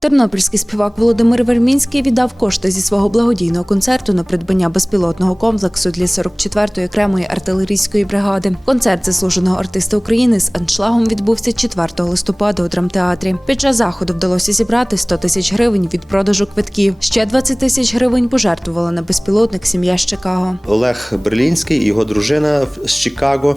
Тернопільський співак Володимир Вермінський віддав кошти зі свого благодійного концерту на придбання безпілотного комплексу для 44-ї окремої артилерійської бригади. Концерт заслуженого артиста України з аншлагом відбувся 4 листопада у драмтеатрі. Під час заходу вдалося зібрати 100 тисяч гривень від продажу квитків. Ще 20 тисяч гривень пожертвувала на безпілотник сім'я з Чикаго. Олег Берлінський і його дружина з Чикаго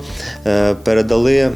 е, передали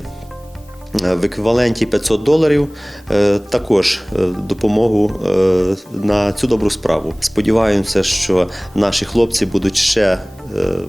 в еквіваленті 500 доларів е, також е, допомогу е, на цю добру справу. Сподіваємося, що наші хлопці будуть ще е,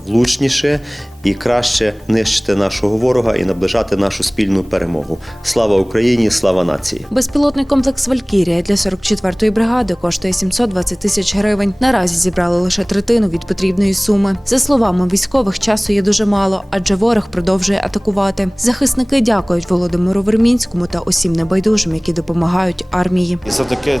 влучніші і краще нищити нашого ворога і наближати нашу спільну перемогу. Слава Україні! Слава нації! Безпілотний комплекс Валькірія для 44-ї бригади коштує 720 тисяч гривень. Наразі зібрали лише третину від потрібної суми. За словами військових, часу є дуже мало, адже ворог продовжує атакувати. Захисники дякують Володимиру Вермінському та усім небайдужим, які допомагають армії. І завдяки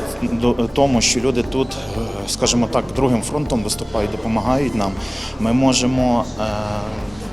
до- тому, що люди тут, е, скажімо так, другим фронтом виступають, допомагають нам, ми можемо е,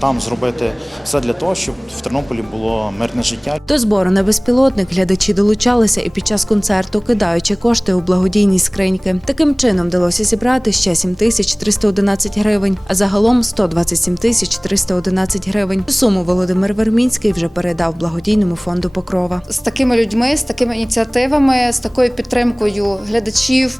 там зробити все для того, щоб в Тернополі було мирне життя. До збору на безпілотник глядачі долучалися і під час концерту, кидаючи кошти у благодійні скриньки. Таким чином вдалося зібрати ще 7 тисяч 311 гривень, а загалом 127 тисяч 311 гривень. Суму Володимир Вермінський вже передав благодійному фонду Покрова. з такими людьми, з такими ініціативами, з такою підтримкою глядачів,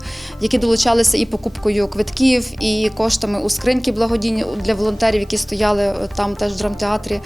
які долучалися і покупкою квитків, і коштами у скриньки благодійні для волонтерів, які стояли там теж в драмтеатрі.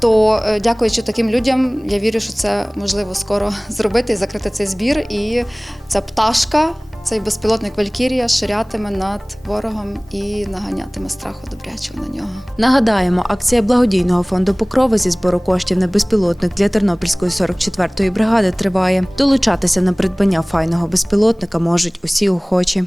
То е, дякуючи таким людям, я вірю, що це можливо скоро зробити і закрити цей збір. І ця пташка, цей безпілотник Валькірія ширятиме над ворогом і наганятиме страху добрячого на нього. Нагадаємо, акція благодійного фонду Покрова зі збору коштів на безпілотник для Тернопільської 44-ї бригади триває. Долучатися на придбання файного безпілотника можуть усі охочі.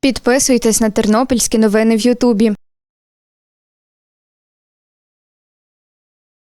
Підписуйтесь на тернопільські новини в Ютубі.